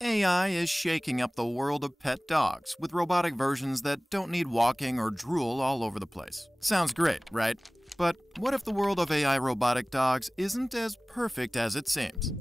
AI is shaking up the world of pet dogs with robotic versions that don't need walking or drool all over the place. Sounds great, right? But what if the world of AI robotic dogs isn't as perfect as it seems?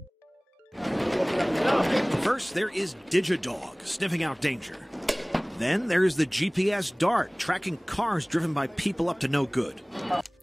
First, there is DigiDog, sniffing out danger. Then there's the GPS Dart, tracking cars driven by people up to no good.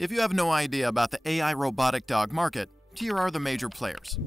If you have no idea about the AI robotic dog market, here are the major players.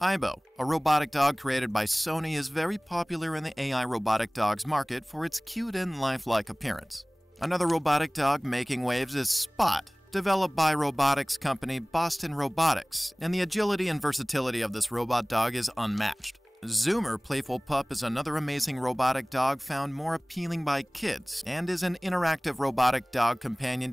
Aibo, a robotic dog created by Sony, is very popular in the AI robotic dogs market for its cute and lifelike appearance. Another robotic dog making waves is Spot, developed by robotics company Boston Robotics, and the agility and versatility of this robot dog is unmatched. Zoomer Playful Pup is another amazing robotic dog found more appealing by kids and is an interactive robotic dog companion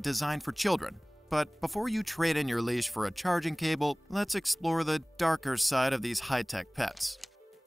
designed for children. But before you trade in your leash for a charging cable, let's explore the darker side of these high tech pets.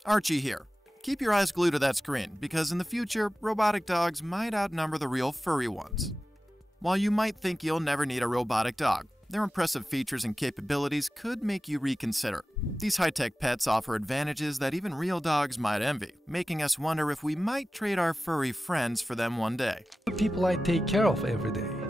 Archie here. Keep your eyes glued to that screen because in the future, robotic dogs might outnumber the real furry ones. While you might think you'll never need a robotic dog, their impressive features and capabilities could make you reconsider. These high tech pets offer advantages that even real dogs might envy, making us wonder if we might trade our furry friends for them one day. The people I take care of every day.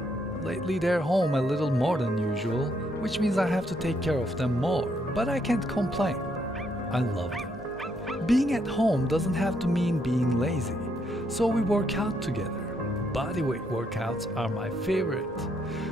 Lately, they're home a little more than usual, which means I have to take care of them more, but I can't complain. I love them. Being at home doesn't have to mean being lazy, so we work out together. Bodyweight workouts are my favorite.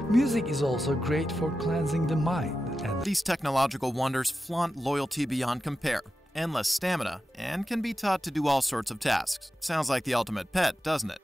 Music is also great for cleansing the mind. And these technological wonders flaunt loyalty beyond compare, endless stamina, and can be taught to do all sorts of tasks. Sounds like the ultimate pet, doesn't it?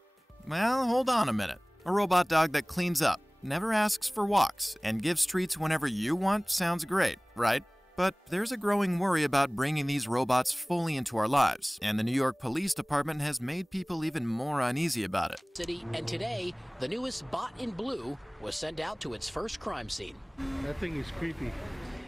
Well, hold on a minute. A robot dog that cleans up, never asks for walks, and gives treats whenever you want sounds great, right? But there's a growing worry about bringing these robots fully into our lives, and the New York Police Department has made people even more uneasy about it. City, and today, the newest bot in blue was sent out to its first crime scene. That thing is creepy.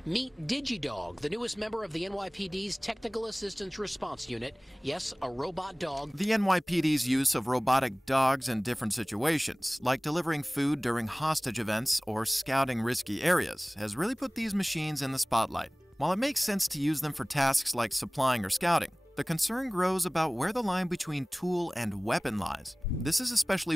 Meet DigiDog, the newest member of the NYPD's Technical Assistance Response Unit. Yes, a robot dog. The NYPD's use of robotic dogs in different situations, like delivering food during hostage events or scouting risky areas, has really put these machines in the spotlight. While it makes sense to use them for tasks like supplying or scouting, the concern grows about where the line between tool and weapon lies. This is especially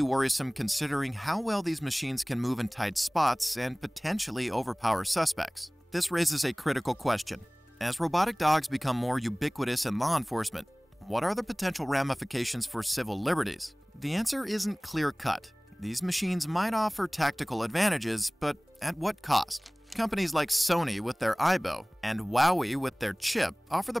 worrisome considering how well these machines can move in tight spots and potentially overpower suspects. This raises a critical question. As robotic dogs become more ubiquitous in law enforcement, what are the potential ramifications for civil liberties? The answer isn't clear cut. These machines might offer tactical advantages, but at what cost? Companies like Sony with their Aibo and WowWee with their Chip offer the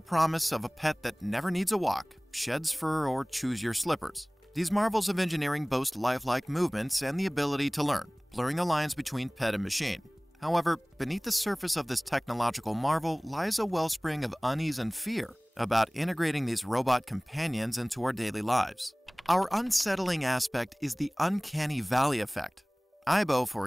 promise of a pet that never needs a walk, sheds fur, or chews your slippers. These marvels of engineering boast lifelike movements and the ability to learn, blurring the lines between pet and machine. However, beneath the surface of this technological marvel lies a wellspring of unease and fear about integrating these robot companions into our daily lives. Our unsettling aspect is the uncanny valley effect. Aibo, for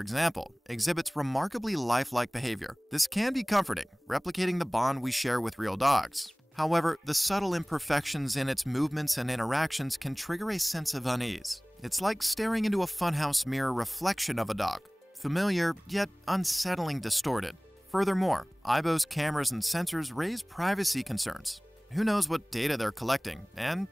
example, exhibits remarkably lifelike behavior. This can be comforting, replicating the bond we share with real dogs. However, the subtle imperfections in its movements and interactions can trigger a sense of unease. It's like staring into a funhouse mirror reflection of a dog, familiar yet unsettling distorted. Furthermore, Aibo's cameras and sensors raise privacy concerns. Who knows what data they're collecting and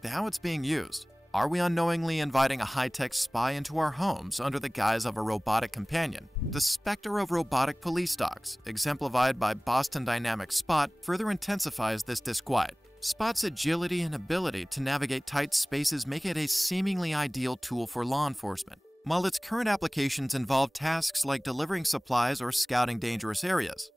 how it's being used? Are we unknowingly inviting a high tech spy into our homes under the guise of a robotic companion? The specter of robotic police dogs, exemplified by Boston Dynamics Spot, further intensifies this disquiet. Spot's agility and ability to navigate tight spaces make it a seemingly ideal tool for law enforcement. While its current applications involve tasks like delivering supplies or scouting dangerous areas,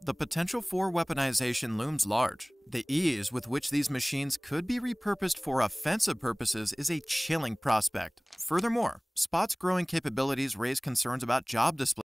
the potential for weaponization looms large. The ease with which these machines could be repurposed for offensive purposes is a chilling prospect. Furthermore, Spot's growing capabilities raise concerns about job displacement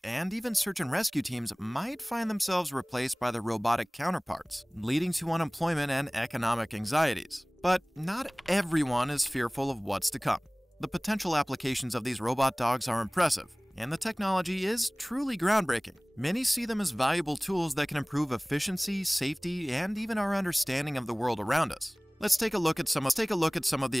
and even search and rescue teams might find themselves replaced by their robotic counterparts, leading to unemployment and economic anxieties. But not everyone is fearful of what's to come. The potential applications of these robot dogs are impressive, and the technology is truly groundbreaking. Many see them as valuable tools that can improve efficiency, safety, and even our understanding of the world around us. Let's take a look at some, let's take a look at some of the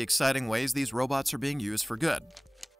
exciting ways these robots are being used for good.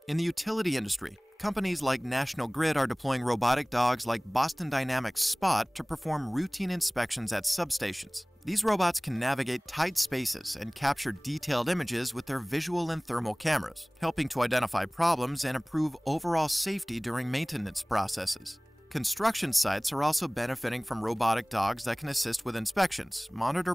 In the utility industry, companies like National Grid are deploying robotic dogs like Boston Dynamics Spot to perform routine inspections at substations. These robots can navigate tight spaces and capture detailed images with their visual and thermal cameras, helping to identify problems and improve overall safety during maintenance processes. Construction sites are also benefiting from robotic dogs that can assist with inspections, monitor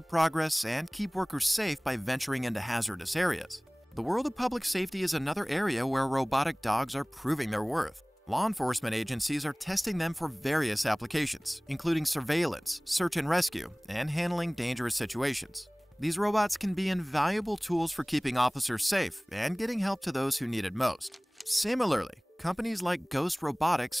progress, and keep workers safe by venturing into hazardous areas. The world of public safety is another area where robotic dogs are proving their worth. Law enforcement agencies are testing them for various applications, including surveillance, search and rescue, and handling dangerous situations. These robots can be invaluable tools for keeping officers safe and getting help to those who need it most. Similarly, companies like Ghost Robotics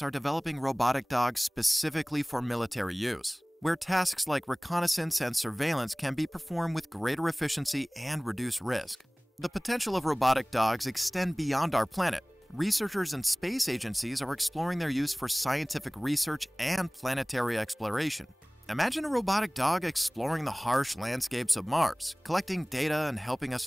are developing robotic dogs specifically for military use, where tasks like reconnaissance and surveillance can be performed with greater efficiency and reduced risk. The potential of robotic dogs extend beyond our planet. Researchers and space agencies are exploring their use for scientific research and planetary exploration. Imagine a robotic dog exploring the harsh landscapes of Mars, collecting data and helping us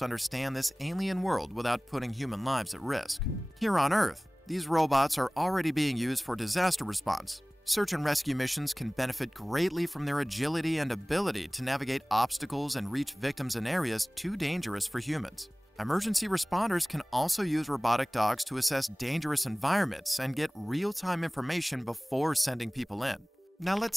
understand this alien world without putting human lives at risk. Here on Earth, these robots are already being used for disaster response. Search and rescue missions can benefit greatly from their agility and ability to navigate obstacles and reach victims in areas too dangerous for humans. Emergency responders can also use robotic dogs to assess dangerous environments and get real time information before sending people in. Now let's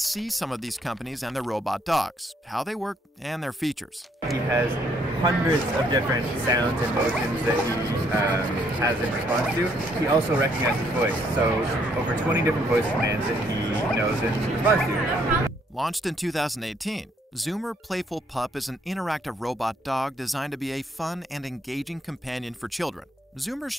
see some of these companies and their robot dogs, how they work, and their features. He has hundreds of different sounds and motions that he um, has in response to. He also recognizes voice, so over 20 different voice commands that he knows and responds to. Launched in 2018, Zoomer Playful Pup is an interactive robot dog designed to be a fun and engaging companion for children. Zoomer's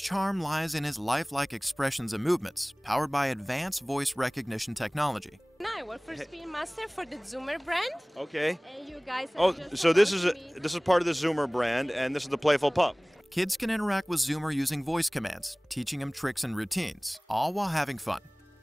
charm lies in his lifelike expressions and movements, powered by advanced voice recognition technology. I work for Spin Master for the Zoomer brand. Okay. And you guys Oh, so this is a, this is part of the Zoomer brand, and this is the Playful Pup. Kids can interact with Zoomer using voice commands, teaching him tricks and routines, all while having fun.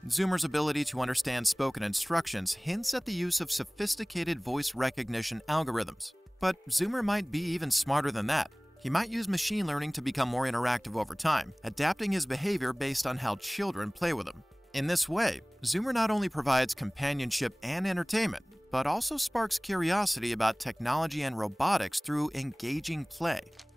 Zoomer's ability to understand spoken instructions hints at the use of sophisticated voice recognition algorithms. But Zoomer might be even smarter than that. He might use machine learning to become more interactive over time, adapting his behavior based on how children play with him. In this way, Zoomer not only provides companionship and entertainment, but also sparks curiosity about technology and robotics through engaging play.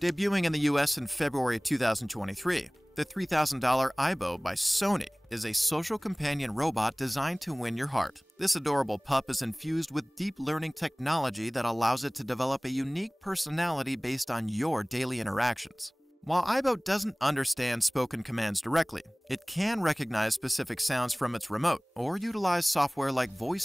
Debuting in the US in February 2023, the $3,000 Aibo by Sony is a social companion robot designed to win your heart. This adorable pup is infused with deep learning technology that allows it to develop a unique personality based on your daily interactions. While Aibo doesn't understand spoken commands directly, it can recognize specific sounds from its remote or utilize software like Voice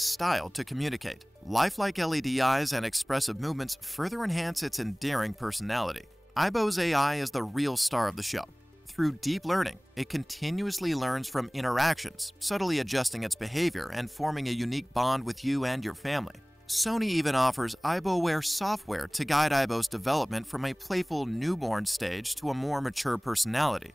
Style to communicate. Lifelike LED eyes and expressive movements further enhance its endearing personality. Aibo's AI is the real star of the show. Through deep learning, it continuously learns from interactions, subtly adjusting its behavior and forming a unique bond with you and your family. Sony even offers AIBOware software to guide Aibo's development from a playful newborn stage to a more mature personality.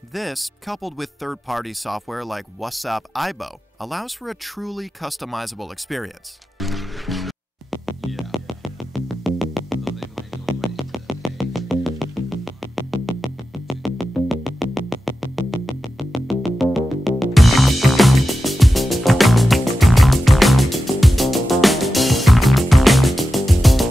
This, coupled with third party software like WhatsApp Aibo, allows for a truly customizable experience.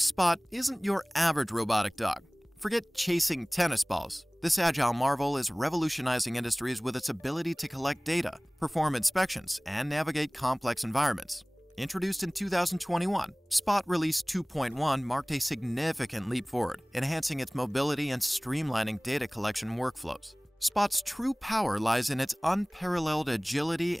Spot isn't your average robotic dog. Forget chasing tennis balls. This agile marvel is revolutionizing industries with its ability to collect data, perform inspections, and navigate complex environments. Introduced in 2021, Spot Release 2.1 marked a significant leap forward, enhancing its mobility and streamlining data collection workflows. Spot's true power lies in its unparalleled agility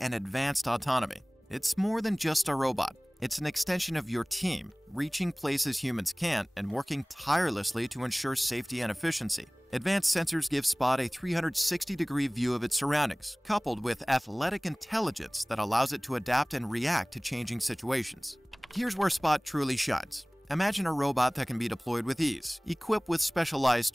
and advanced autonomy. It's more than just a robot. It's an extension of your team, reaching places humans can't and working tirelessly to ensure safety and efficiency. Advanced sensors give Spot a 360 degree view of its surroundings, coupled with athletic intelligence that allows it to adapt and react to changing situations. Here's where Spot truly shines. Imagine a robot that can be deployed with ease, equipped with specialized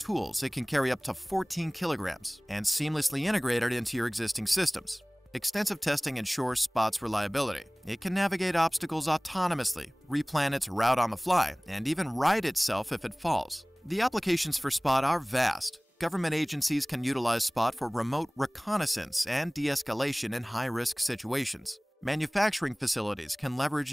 tools it can carry up to 14 kilograms, and seamlessly integrated into your existing systems. Extensive testing ensures Spot's reliability. It can navigate obstacles autonomously, replan its route on the fly, and even ride itself if it falls. The applications for Spot are vast. Government agencies can utilize Spot for remote reconnaissance and de escalation in high risk situations. Manufacturing facilities can leverage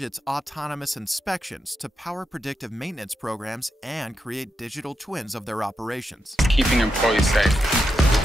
its autonomous inspections to power predictive maintenance programs and create digital twins of their operations. Keeping employees safe.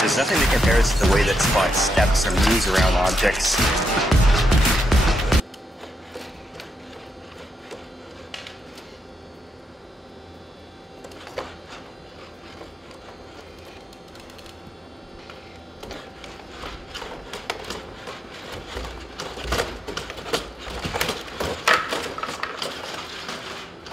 There's nothing that compares to the way that Spot steps or moves around objects.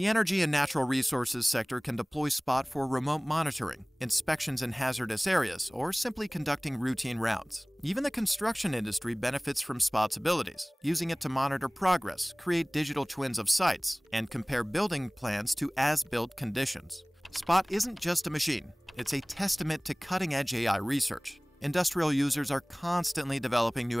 The energy and natural resources sector can deploy SPOT for remote monitoring, inspections in hazardous areas, or simply conducting routine routes. Even the construction industry benefits from SPOT's abilities, using it to monitor progress, create digital twins of sites, and compare building plans to as-built conditions. SPOT isn't just a machine, it's a testament to cutting-edge AI research. Industrial users are constantly developing new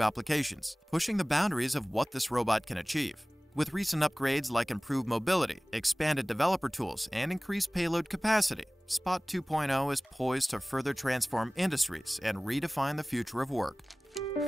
applications, pushing the boundaries of what this robot can achieve. With recent upgrades like improved mobility, expanded developer tools, and increased payload capacity, Spot 2.0 is poised to further transform industries and redefine the future of work.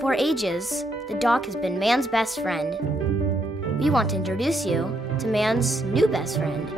For ages, the dog has been man's best friend. We want to introduce you to man's new best friend.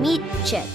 Meet Chip.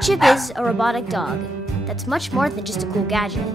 Chip is a robotic dog that's much more than just a cool gadget.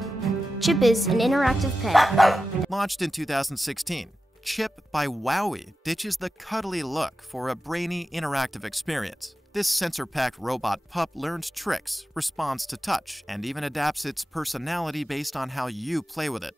Chip is an interactive pet. Launched in 2016, Chip by WowWee ditches the cuddly look for a brainy, interactive experience. This sensor packed robot pup learns tricks, responds to touch, and even adapts its personality based on how you play with it.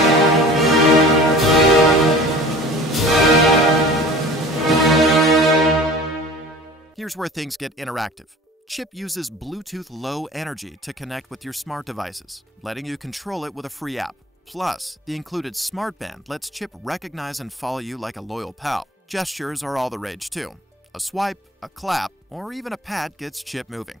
Here's where things get interactive. Chip uses Bluetooth Low Energy to connect with your smart devices, letting you control it with a free app. Plus, the included smartband lets Chip recognize and follow you like a loyal pal. Gestures are all the rage too. A swipe, a clap, or even a pat gets Chip moving.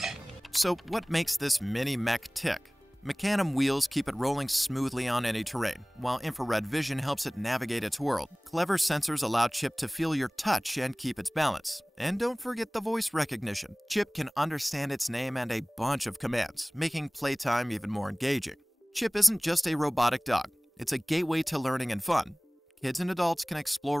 So what makes this mini mech tick? Mecanum wheels keep it rolling smoothly on any terrain, while infrared vision helps it navigate its world. Clever sensors allow Chip to feel your touch and keep its balance. And don't forget the voice recognition. Chip can understand its name and a bunch of commands, making playtime even more engaging. Chip isn't just a robotic dog, it's a gateway to learning and fun. Kids and adults can explore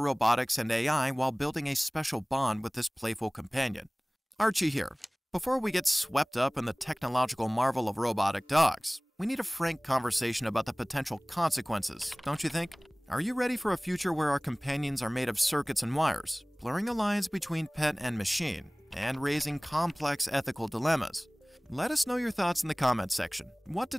robotics and AI while building a special bond with this playful companion. Archie here. Before we get swept up in the technological marvel of robotic dogs, we need a frank conversation about the potential consequences, don't you think? Are you ready for a future where our companions are made of circuits and wires, blurring the lines between pet and machine, and raising complex ethical dilemmas? Let us know your thoughts in the comments section. What to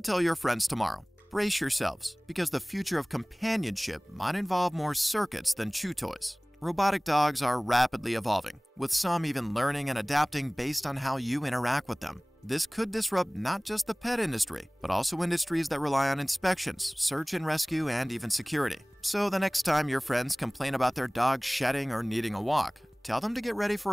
tell your friends tomorrow. Brace yourselves, because the future of companionship might involve more circuits than chew toys. Robotic dogs are rapidly evolving, with some even learning and adapting based on how you interact with them. This could disrupt not just the pet industry, but also industries that rely on inspections, search and rescue, and even security. So the next time your friends complain about their dog shedding or needing a walk, tell them to get ready for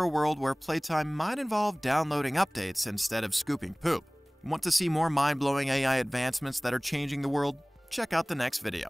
a world where playtime might involve downloading updates instead of scooping poop. Want to see more mind-blowing AI advancements that are changing the world? Check out the next video.